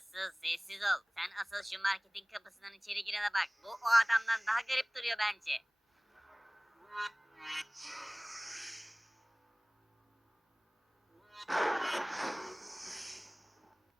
Sus sessiz ol. Sen asıl şu marketin kapısından içeri girene bak. Bu o adamdan daha garip duruyor bence.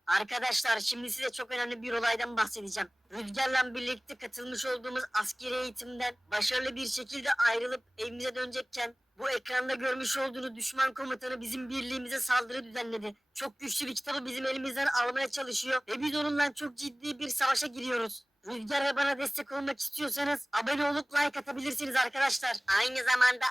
Arkadaşlar şimdi size çok önemli bir olaydan bahsedeceğim. Rüzgar'la birlikte katılmış olduğumuz askeri eğitimden başarılı bir şekilde ayrılıp evimize dönecekken bu ekranda görmüş olduğunuz düşman komutanı bizim birliğimize saldırı düzenledi. Çok güçlü bir kitabı bizim elimizden almaya çalışıyor ve biz onunla çok ciddi bir savaşa giriyoruz. Rüzgar ve bana destek olmak istiyorsanız abone olup like atabilirsiniz arkadaşlar. Aynı zamanda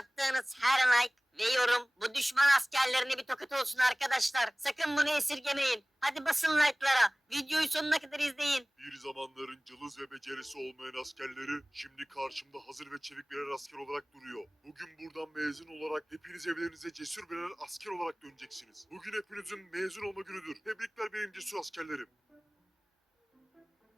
attığınız her like ve yorum bu düşman askerlerine bir tokat olsun arkadaşlar. Sakın bunu esirgemeyin. Hadi basın like'lara. Videoyu sonuna kadar izleyin. Bir zamanların cılız ve becerisi olmayan askerleri şimdi karşımda hazır ve çevik birer asker olarak duruyor. Bugün buradan mezun olarak hepiniz evlerinize cesur birer asker olarak döneceksiniz. Bugün hepinizin mezun olma günüdür. Tebrikler benim cesur askerlerim.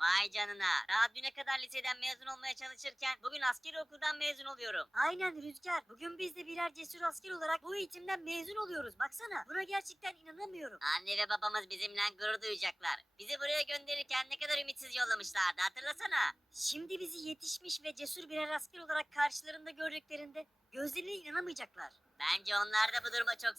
Vay canına. Daha düne kadar liseden mezun olmaya çalışırken bugün askeri okuldan mezun oluyorum. Aynen Rüzgar. Bugün biz de birer cesur asker olarak bu eğitimden mezun oluyoruz. Baksana. Buna gerçekten inanamıyorum. Anne ve babamız bizimle gurur duyacaklar. Bizi buraya gönderirken ne kadar ümitsiz yollamışlardı hatırlasana. Şimdi bizi yetişmiş ve cesur birer asker olarak karşılarında gördüklerinde gözlerine inanamayacaklar. Bence onlar da bu duruma çok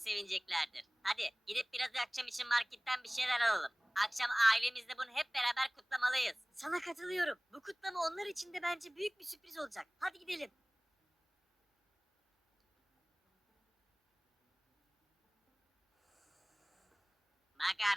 sevineceklerdir. Hadi gidip biraz akşam için marketten bir şeyler alalım. Akşam ailemizle bunu hep beraber kutlamalıyız. Sana katılıyorum. Bu kutlama onlar için de bence büyük bir sürpriz olacak. Hadi gidelim.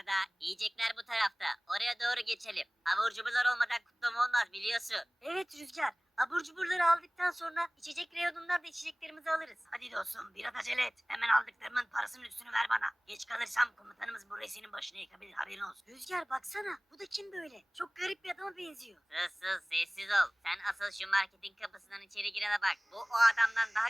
Bak yiyecekler bu tarafta. Oraya doğru geçelim. Abur cuburlar olmadan kutlama olmaz biliyorsun. Evet Rüzgar. Abur cuburları aldıktan sonra içecek reyonundan da içeceklerimizi alırız. Hadi dostum biraz acele et. Hemen aldıklarımın parasının üstünü ver bana. Geç kalırsam komutanımız bu resinin başını yıkabilir haberin olsun. Rüzgar baksana bu da kim böyle? Çok garip bir adama benziyor. Sus sessiz ol. Sen asıl şu marketin kapısından içeri girene bak. Bu o adamdan daha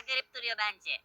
garip duruyor bence.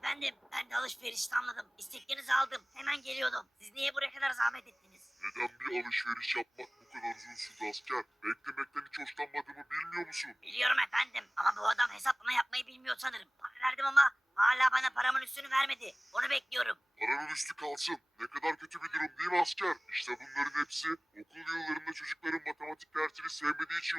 Efendim ben de alışveriş tamamladım. İsteklerinizi aldım. Hemen geliyordum. Siz niye buraya kadar zahmet ettiniz? Neden bir alışveriş yapmak bu kadar uzun sürdü asker? Beklemekten hiç hoşlanmadığımı bilmiyor musun? Biliyorum efendim ama bu adam hesaplama yapmayı bilmiyor sanırım. Para verdim ama hala bana paramın üstünü vermedi. Onu bekliyorum. Paranın üstü kalsın. Ne kadar kötü bir durum değil mi asker? İşte bunların hepsi okul yıllarında çocukların matematik dersini sevmediği için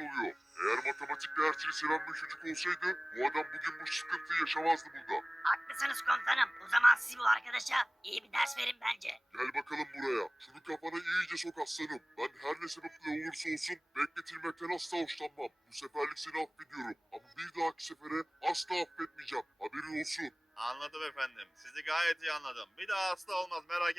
oluyor. Eğer matematik dersini seven bir çocuk olsaydı bu adam bugün bu sıkıntıyı yaşamazdı burada. Haklısınız komutanım. O zaman siz bu arkadaşa iyi bir ders verin bence. Gel bakalım buraya. Şunu kafana iyice sok aslanım. Ben her ne sebeple olursa olsun bekletilmekten asla hoşlanmam. Bu seferlik seni affediyorum. Ama bir dahaki sefere asla affetmeyeceğim. Haberin olsun. Anladım efendim. Sizi gayet iyi anladım. Bir daha asla olmaz merak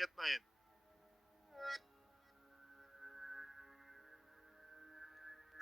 etmeyin.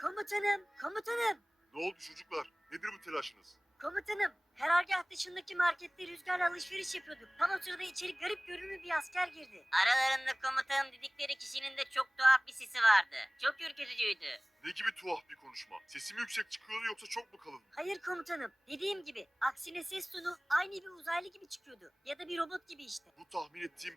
Komutanım, komutanım, Ne oldu çocuklar? Nedir bu telaşınız? komutanım. Karargah dışındaki markette rüzgarla alışveriş yapıyorduk. Tam o sırada içeri garip görünümlü bir asker girdi. Aralarında komutanım dedikleri kişinin de çok tuhaf bir sesi vardı. Çok ürkütücüydü. Ne gibi tuhaf bir konuşma. Sesim yüksek çıkıyordu yoksa çok mu kalın? Hayır komutanım. Dediğim gibi aksine ses tonu aynı bir uzaylı gibi çıkıyordu. Ya da bir robot gibi işte. Bu tahmin ettiğim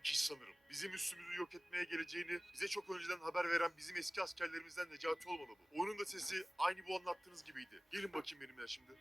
kişi sanırım. Bizim üstümüzü yok etmeye geleceğini bize çok önceden haber veren bizim eski askerlerimizden Necati olmalı bu. Onun da sesi aynı bu anlattığınız gibiydi. Gelin bakayım benimle şimdi.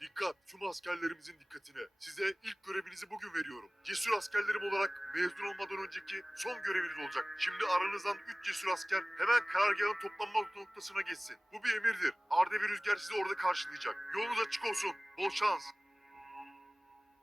Dikkat! Tüm askerlerimizin dikkatine. Size ilk görevinizi bugün veriyorum. Cesur askerlerim olarak mezun olmadan önceki son göreviniz olacak. Şimdi aranızdan 3 cesur asker hemen karargahın toplanma noktasına geçsin. Bu bir emirdir. Arda ve Rüzgar sizi orada karşılayacak. Yolunuz açık olsun. Bol şans.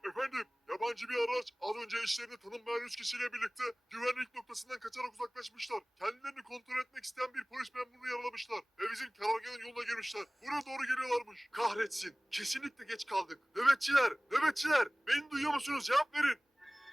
Efendim, yabancı bir araç az önce işlerinde tanınmayan üç kişiyle birlikte güvenlik noktasından kaçarak uzaklaşmışlar. Kendilerini kontrol etmek isteyen bir polis memurunu yaralamışlar ve bizim karargahın yoluna girmişler. Buraya doğru geliyorlarmış. Kahretsin, kesinlikle geç kaldık. Nöbetçiler, nöbetçiler, beni duyuyor musunuz? Cevap verin.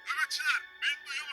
Nöbetçiler, beni duyuyor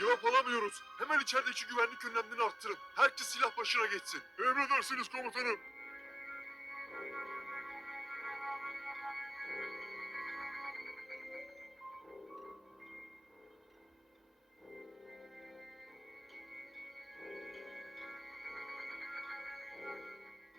Cevap alamıyoruz. Hemen içerideki güvenlik önlemlerini arttırın. Herkes silah başına geçsin. Emredersiniz komutanım.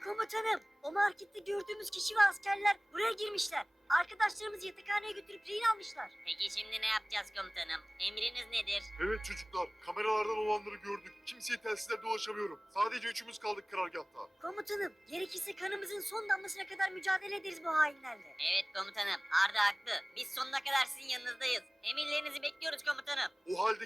Komutanım, O markette gördüğümüz kişi ve askerler buraya girmişler. Arkadaşlarımızı yatakhaneye götürüp rehin almışlar. Peki şimdi ne yapacağız komutanım? Emriniz nedir? Evet çocuklar, kameralardan olanları gördük. Kimseye telsizlerde ulaşamıyorum. Sadece üçümüz kaldık karargahta. Komutanım gerekirse kanımızın son damlasına kadar mücadele ederiz bu hainlerle. Evet komutanım Arda haklı. Biz sonuna kadar sizin yanınızdayız. Emirlerinizi bekliyoruz komutanım. O halde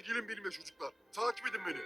gelin benimle çocuklar. Takip edin beni.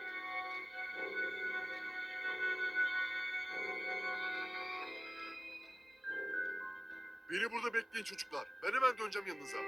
Beni burada bekleyin çocuklar. Ben hemen döneceğim yanınıza.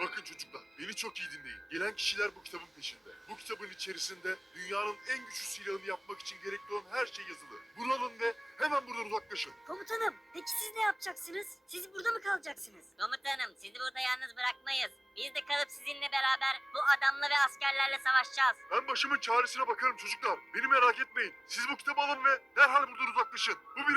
Bakın çocuklar, beni çok iyi dinleyin. Gelen kişiler bu kitabın peşinde. Bu kitabın içerisinde dünyanın en güçlü silahını yapmak için gerekli olan her şey yazılı. Bunu alın ve hemen buradan uzaklaşın. Komutanım peki siz ne yapacaksınız? Siz burada mı kalacaksınız? Komutanım sizi burada yalnız bırakmayız. Biz de kalıp sizinle beraber bu adamla ve askerlerle savaşacağız. Ben başımın çaresine bakarım çocuklar. Beni merak etmeyin. Siz bu kitabı alın ve derhal buradan uzaklaşın. Bu bir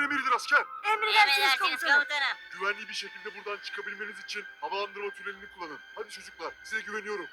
emirdir asker. Emredersiniz komutanım. Güvenli bir şekilde buradan çıkabilmeniz için havalandırma tünelini kullanın. Hadi çocuklar size güveniyorum.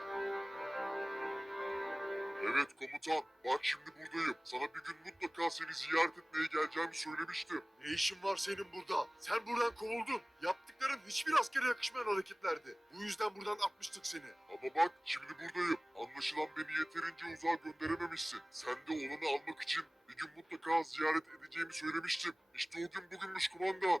Komutan, bak şimdi buradayım. Sana bir gün mutlaka seni ziyaret etmeye geleceğimi söylemiştim. Ne işin var senin burada? Sen buradan kovuldun. Yaptıkların hiçbir askere yakışmayan hareketlerdi. Bu yüzden buradan atmıştık seni. Ama bak şimdi buradayım. Anlaşılan beni yeterince uzağa gönderememişsin. Sen de olanı almak için bir gün mutlaka ziyaret edeceğimi söylemiştim. İşte o gün bugünmüş kumandan.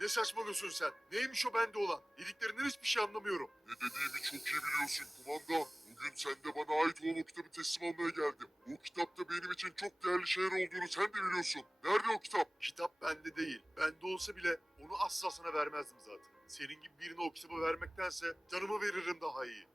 ne saçmalıyorsun sen? Neymiş o bende olan? Dediklerinden hiçbir şey anlamıyorum. Ne dediğimi çok iyi biliyorsun kumandan. Bugün sen de bana ait olan o kitabı teslim almaya geldim. O kitapta benim için çok değerli şeyler olduğunu sen de biliyorsun. Nerede o kitap? Kitap bende değil. Bende olsa bile onu asla sana vermezdim zaten. Senin gibi birine o kitabı vermektense canımı veririm daha iyi.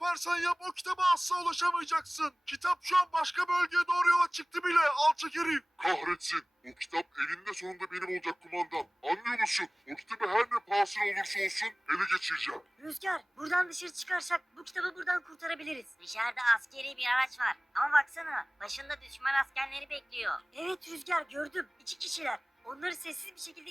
Yaparsan yap o kitaba asla ulaşamayacaksın. Kitap şu an başka bölgeye doğru yola çıktı bile alçak herif. Kahretsin. O kitap elinde sonunda benim olacak kumandan. Anlıyor musun? O kitabı her ne pahasına olursa olsun ele geçireceğim. Rüzgar buradan dışarı çıkarsak bu kitabı buradan kurtarabiliriz. Dışarıda askeri bir araç var. Ama baksana başında düşman askerleri bekliyor. Evet Rüzgar gördüm. İki kişiler. Onları sessiz bir şekilde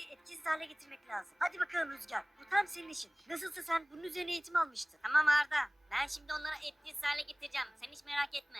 etkisiz hale getirmek lazım. Hadi bakalım Rüzgar. Bu tam senin işin. Nasılsa sen bunun üzerine eğitim almıştın. Tamam Arda. Ben şimdi onlara etkisiz hale getireceğim. Sen hiç merak etme.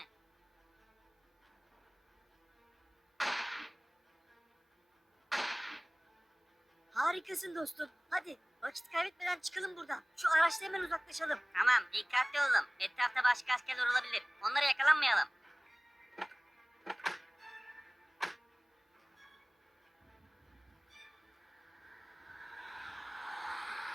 Harikasın dostum. Hadi vakit kaybetmeden çıkalım buradan. Şu araçla hemen uzaklaşalım. Tamam dikkatli olun. Etrafta başka askerler olabilir. Onlara yakalanmayalım.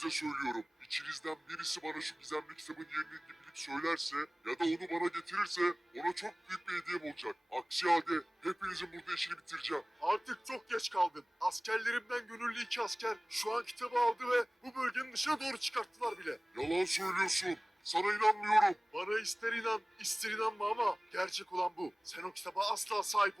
Hepinize söylüyorum. İçinizden birisi bana şu gizemli kitabın yerini bilip söylerse ya da onu bana getirirse ona çok büyük bir hediyem olacak. Aksi halde hepinizin burada işini bitireceğim. Artık çok geç kaldın. Askerlerimden gönüllü iki asker şu an kitabı aldı ve bu bölgenin dışına doğru çıkarttılar bile. Yalan söylüyorsun. Sana inanmıyorum. Bana ister inan, ister inanma ama gerçek olan bu. Sen o kitaba asla sahip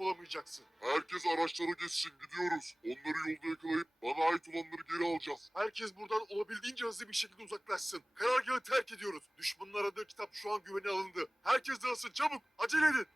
olamayacaksın. Herkes araçlara geçsin, gidiyoruz. Onları yolda yakalayıp bana ait olanları geri alacağız. Herkes buradan olabildiğince hızlı bir şekilde uzaklaşsın. Karargahı terk ediyoruz. Düşmanın aradığı kitap şu an güvene alındı. Herkes dağılsın, çabuk, acele edin.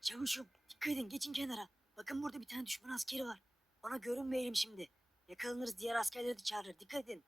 Çavuşum dikkat edin geçin kenara. Bakın burada bir tane düşman askeri var. Ona görünmeyelim şimdi. Yakalanırız diğer askerleri de çağırır. Dikkat edin.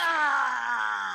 Aa!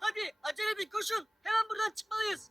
Hadi acele edin koşun. Hemen buradan çıkmalıyız.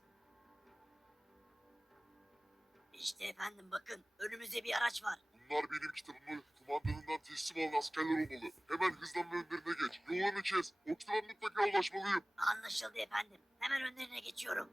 İşte efendim bakın önümüzde bir araç var. Bunlar benim kitabımı kumandanından teslim alan askerler olmalı. Hemen hızlanma önlerine geç. Yolunu kes. O kitaba mutlaka ulaşmalıyım. Anlaşıldı efendim. Hemen önlerine geçiyorum.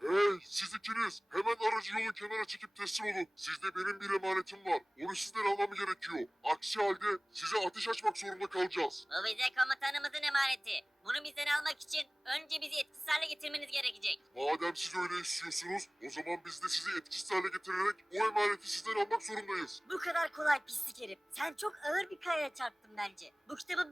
Hey siz ikiniz hemen aracı yolun kenara çekip teslim olun. Sizde benim bir emanetim var. Onu sizden almam gerekiyor. Aksi halde size ateş açmak zorunda kalacağız. Bu bize komutanımızın emaneti. Bunu bizden almak için önce bizi etkisiz hale getirmeniz gerekecek. Madem siz öyle istiyorsunuz, o zaman biz de sizi etkisiz hale getirerek o emaneti sizden almak zorundayız. Bu kadar kolay pislik herif. Sen çok ağır bir kayaya çarptın bence. Bu kitabı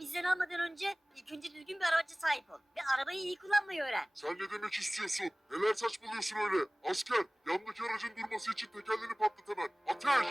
bizden almadan önce ilk önce düzgün bir araca sahip ol. Ve arabayı iyi kullanmayı öğren. Sen ne demek istiyorsun? Neler saçmalıyorsun öyle? Asker, yandaki aracın durması için tekerlerini patlat hemen. Ateş!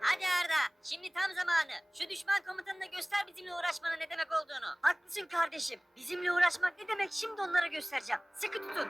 Hadi Arda, şimdi tam zamanı. Şu düşman komutanına göster bizimle uğraşmanın ne demek olduğunu. Haklısın kardeşim. Bizimle uğraşmak ne demek şimdi onlara göstereceğim. Sıkı tutun.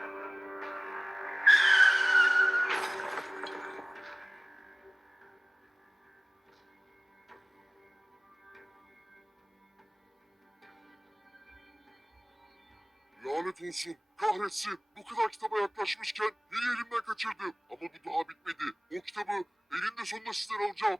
Lanet olsun, kahretsin. Bu kadar kitaba yaklaşmışken beni elimden kaçırdı. Ama bu daha bitmedi. O kitabı elinde sonunda sizden alacağım.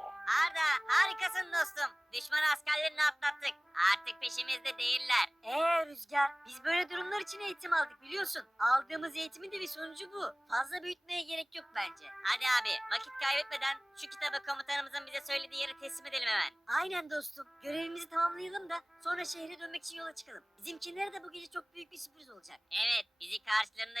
Arda, harikasın dostum. Düşman askerlerini atlattık. Artık peşimizde değiller. Ee Rüzgar, biz böyle durumlar için eğitim aldık biliyorsun. Aldığımız eğitimin de bir sonucu bu. Fazla büyütmeye gerek yok bence. Hadi abi, vakit kaybetmeden şu kitabı komutanımızın bize söylediği yere teslim edelim hemen. Aynen dostum. Görevimizi tamamlayalım da sonra şehre dönmek için yola çıkalım. Bizimkilere de bu gece çok büyük bir sürpriz olacak. Evet, bizi karşılarında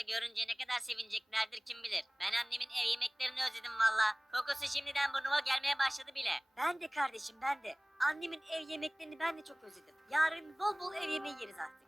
görünce ne kadar sevineceklerdir kim bilir. Ben annemin ev yemeklerini özledim valla. Kokusu şimdiden burnuma gelmeye başladı bile. Ben de kardeşim ben de. Annemin ev yemeklerini ben de çok özledim. Yarın bol bol ev yemeği yeriz artık.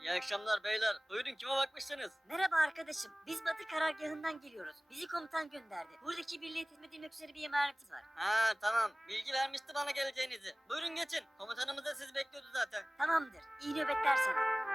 İyi akşamlar beyler. Buyurun kime bakmışsınız? Merhaba arkadaşım. Biz Batı karargahından geliyoruz. Bizi komutan gönderdi. Buradaki birliğe teslim edilmek üzere bir emanetimiz var. Ha tamam. Bilgi vermişti bana geleceğinizi. Buyurun geçin. Komutanımız da sizi bekliyordu zaten. Tamamdır. İyi nöbetler sana.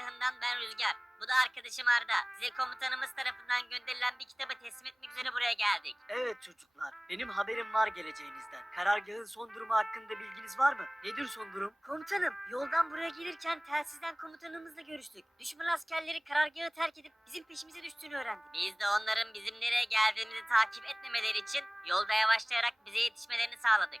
Karargahından ben Rüzgar. Bu da arkadaşım Arda. Size komutanımız tarafından gönderilen bir kitabı teslim etmek üzere buraya geldik. Evet çocuklar. Benim haberim var geleceğinizden. Karargahın son durumu hakkında bilginiz var mı? Nedir son durum? Komutanım, yoldan buraya gelirken telsizden komutanımızla görüştük. Düşman askerleri karargahı terk edip bizim peşimize düştüğünü öğrendik. Biz de onların bizim nereye geldiğimizi takip etmemeleri için yolda yavaşlayarak bize yetişmelerini sağladık.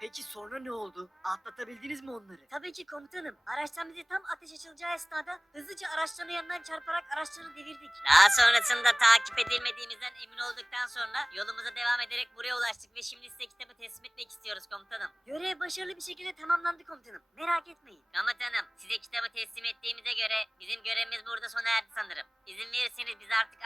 Peki sonra ne oldu? Atlatabildiniz mi onları? Tabii ki komutanım. Araçtan bize tam ateş açılacağı esnada hızlıca araçların yanından çarparak araçları devirdik. Daha sonrasında takip edilmediğimizden emin olduktan sonra yolumuza devam ederek buraya ulaştık ve şimdi size kitabı teslim etmek istiyoruz komutanım. Görev başarılı bir şekilde tamamlandı komutanım. Merak etmeyin. Komutanım size kitabı teslim ettiğimize göre bizim görevimiz burada sona erdi sanırım. İzin verirseniz biz artık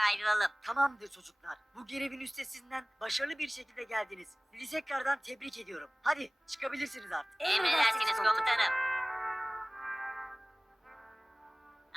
ayrılalım. Tamamdır çocuklar. Bu görevin üstesinden başarılı bir şekilde geldiniz. Sizi tekrardan tebrik ediyorum. Hadi çıkabilirsiniz artık. Emredersiniz komutanım.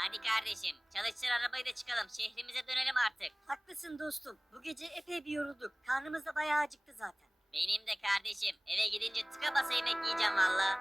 Hadi kardeşim çalıştır arabayı da çıkalım şehrimize dönelim artık. Haklısın dostum. Bu gece epey bir yorulduk. Karnımız da bayağı acıktı zaten. Benim de kardeşim eve gidince tıka basa yemek yiyeceğim valla.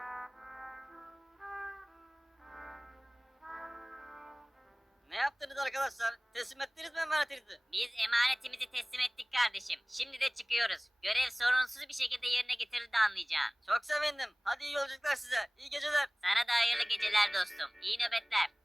Ne yaptınız arkadaşlar? Teslim ettiniz mi emanetinizi? Biz emanetimizi teslim ettik kardeşim. Şimdi de çıkıyoruz. Görev sorunsuz bir şekilde yerine getirildi anlayacağın. Çok sevindim. Hadi iyi yolculuklar size. İyi geceler. Sana da hayırlı geceler dostum. İyi nöbetler.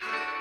Thank you.